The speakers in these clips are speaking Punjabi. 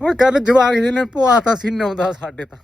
ਹੁਣ ਕੱਲ ਜਵਾਕ ਜੀ ਨੇ ਪਵਾਤਾ ਸੀ ਨੌਂਦਾ ਸਾਡੇ ਤਾਂ।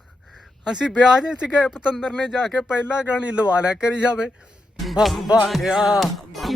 ਅਸੀਂ ਵਿਆਹ ਜੇ ਚ ਗਏ ਪਤੰਦਰ ਨੇ ਜਾ ਕੇ ਪਹਿਲਾ ਗਾਣੀ ਲਵਾ ਲਿਆ ਕਰੀ ਜਾਵੇ। ਬੰਬ ਗਿਆ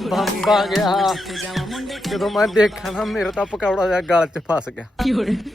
ਬੰਬ ਗਿਆ। ਜਦੋਂ ਮੈਂ ਦੇਖਿਆ ਨਾ ਮੇਰੇ ਤਾਂ ਪਕੌੜਾ ਜਿਹਾ ਗਲ 'ਚ ਫਸ ਗਿਆ।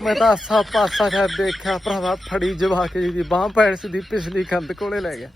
ਮੈਂ ਤਾਂ ਆਸਾ ਪਾਸਾ ਕਰ ਦੇਖਿਆ ਭਰਾਵਾ ਫੜੀ ਜਵਾਕ ਜੀ ਦੀ ਬਾਹ ਪੈਣ ਦੀ ਪਿਛਲੀ ਕੰਧ ਕੋਲੇ ਲੈ ਗਿਆ।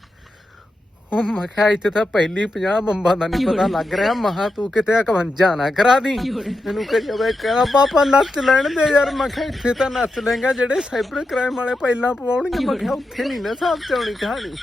ਉਹ ਮੈਂ ਕਿਹਾ ਇੱਥੇ ਤਾਂ ਪਹਿਲੀ 50 ਬੰਬਾਂ ਦਾ ਨਹੀਂ ਪਤਾ ਲੱਗ ਰਿਹਾ। ਮਹਾ ਤੂੰ ਕਿਤੇ 51 ਨਾ ਕਰਾ ਦੀ ਮੈਨੂੰ ਕਹੀ ਜਾਵੇ ਕਹਿੰਦਾ ਪਾਪਾ, ਨੱਚ ਲੈਣ ਦੇ ਯਾਰ। ਮੈਂ ਕਿਹਾ, ਇੱਥੇ ਤਾਂ ਨੱਚ ਲੈਂਗਾ ਜਿਹੜੇ ਸਾਈਬਰ ਕ੍ਰਾਈਮ ਵਾਲੇ ਪਹਿਲਾਂ ਪਵਾਉਣਗੇ। ਮੈਂ ਕਿਹਾ, ਉੱਥੇ ਨਹੀਂ ਨਾ ਸਾਹਿਬ ਚ ਆਉਣੀ ਕਹਾਣੀ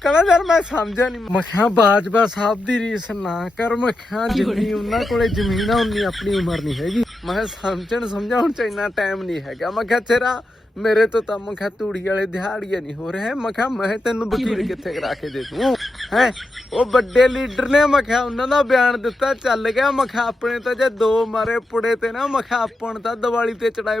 ਕਹਿੰਦਾ, ਯਾਰ, ਮੈਂ ਸਮਝਿਆ ਨਹੀਂ ਮੈਂ ਕਿਹਾ, ਬਾਜਵਾ ਸਾਹਿਬ ਦੀ ਰੀਸ ਨਾ ਕਰ। ਮੈਂ ਕਿਹਾ, ਜਿੰਨੀ ਉਹਨਾਂ ਕੋਲੇ ਜ਼ਮੀਨ ਆ ਉਨੀ ਆਪਣੀ ਉਮਰ ਨਹੀਂ ਹੈਗੀ। ਮੈਂ ਕਿਹਾ, ਸਮਝਣ, ਸਮਝਾਉਣ ਚ ਇੰਨਾ ਟਾਈਮ ਨਹੀਂ ਹੈਗਾ। ਮੈਂ ਕਿਹਾ, ਤੇਰਾ ਮੇਰੇ ਤੋਂ ਤਾਂ ਮੈਂ ਕਿਹਾ ਤੂੜੀ ਵਾਲੇ ਦਿਹਾੜੀਏ ਨਹੀਂ ਹੋ ਰਹੇ। ਮੈਂ ਕਿਹਾ ਮੈਂ ਤੈਨੂੰ ਵਕੀਲ ਕਿੱਥੇ ਕਰਾ ਕੇ ਦੇ ਦੂੰ? ਹੈ? ਉਹ ਵੱਡੇ ਲੀਡਰ ਨੇ ਮੈਂ ਕਿਹਾ ਉਹਨਾਂ ਦਾ ਬਿਆਨ ਦਿੱਤਾ ਚੱਲ ਗਿਆ। ਮੈਂ ਕਿਹਾ ਆਪਣੇ ਤਾਂ ਜੇ ਦੋ ਮਾਰੇ ਪੁੜੇ ਤੇ ਨਾ ਮੈਂ ਕਿਹਾ ਆਪਾਂ ਨੂੰ ਤਾਂ ਦੀਵਾਲੀ ਤੇ ਚੜਾਏ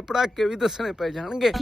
ਪੜਾਕੇ ਵੀ ਦੱਸਣੇ ਪੈ ਜਾਣਗੇ।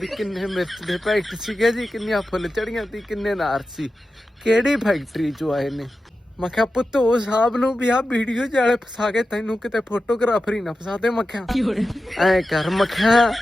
ਵੀ ਕਿੰਨੇ ਮਿਰਚ ਦੇ ਪੈਕਟ ਸੀਗੇ ਜੀ ਕਿੰਨੀਆਂ ਫੁੱਲ ਚੜੀਆਂ ਸੀ ਕਿੰਨੇ ਨਾਰ ਸੀ। ਕਿਹੜੀ ਫੈਕਟਰੀ ਚੋਂ ਆਏ ਨੇ? ਮੈਂ ਕਿਹਾ ਪੁੱਤ ਉਹ ਸਾਹਿਬ ਨੂੰ ਵੀ ਆ ਵੀਡੀਓ ਜਾਲੇ ਫਸਾ ਕੇ ਤੈਨੂੰ ਕਿਤੇ ਫੋਟੋਗ੍ਰਾਫਰ ਹੀ ਨਾ ਫਸਾ ਦੇ ਮੈਂ ਕਿਹਾ। ਐ ਕਰ ਮੈਂ ਕਿਹਾ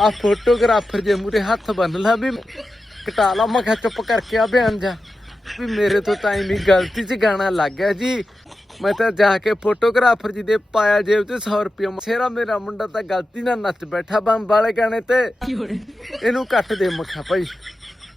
ਆ ਫੋਟੋਗ੍ਰਾਫਰ ਜੇ ਮੂਰੇ ਹੱਥ ਬੰਨ ਲਾ ਵੀ ਕਟਾ ਲਾ, ਮੈਂ ਕਿਹਾ ਚੁੱਪ ਕਰਕੇ ਆ ਬਿਆਨ ਜਾ। ਵੀ ਮੇਰੇ ਤੋਂ ਤਾਂ ਇੰਨੀ ਗਲਤੀ 'ਚ ਗਾਣਾ ਲੱਗ ਗਿਆ ਜੀ। ਮੈਂ ਤਾਂ ਜਾ ਕੇ ਫੋਟੋਗ੍ਰਾਫਰ ਜੀ ਦੇ ਪਾਇਆ ਜੇਬ 'ਚ 100 ਰੁਪਏ ਛੇਰਾ ਮੇਰਾ ਮੁੰਡਾ ਤਾਂ ਗਲਤੀ ਨਾਲ ਨੱਚ ਬੈਠਾ ਬੰਬ ਵਾਲੇ ਗਾਣੇ ਤੇ। ਇਹਨੂੰ ਕੱਟ ਦੇ ਮੱਖਾ ਭਾਈ।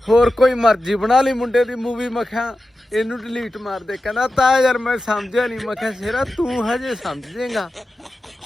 ਹੋਰ ਕੋਈ ਮਰਜ਼ੀ ਬਣਾ ਲਈ ਮੁੰਡੇ ਦੀ ਮੂਵੀ ਮੱਖਾ ਇਹਨੂੰ ਡਿਲੀਟ ਮਾਰ ਦੇ। ਕਹਿੰਦਾ, ਤਾਂ ਯਾਰ ਮੈਂ ਸਮਝਿਆ ਨਹੀਂ ਮੱਖਾ ਸ਼ੇਰਾ ਤੂੰ ਹਜੇ ਸਮਝ ਜਾਏਗਾ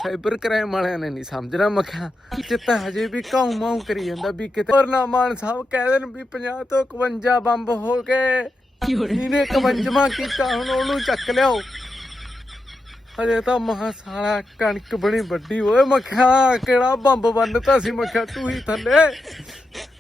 ਸਾਈਬਰ ਕ੍ਰਾਈਮ ਵਾਲਿਆਂ ਨੇ ਨਹੀਂ ਸਮਝਣਾ ਮੱਖਾ ਚਿੱਤਾ ਹਜੇ ਵੀ ਕਾਉ ਮਾਉ ਕਰੀ ਜਾਂਦਾ ਵੀ ਕਿਤੇ। ਹੋਰ ਨਾ ਮਾਨ ਸਾਹਿਬ ਕਹਿ ਦੇਣ ਵੀ 50 ਤੋਂ 51 ਬੰਬ ਹੋ ਗਏ ਇਹਨੇ 51ਵਾਂ ਕੀਤਾ, ਹੁਣ ਉਹਨੂੰ ਚੱਕ ਲਿਆਓ। ਹਜੇ ਤਾਂ ਮਹਾ ਸਾਲਾ ਕਣਕ ਬਣੀ ਵੱਡੀ ਓਏ ਮਖਿਆ ਕਿਹੜਾ ਬੰਬ ਬੰਨਤਾ ਸੀ ਮੱਖਾ ਤੂੰ ਹੀ ਥੱਲੇ।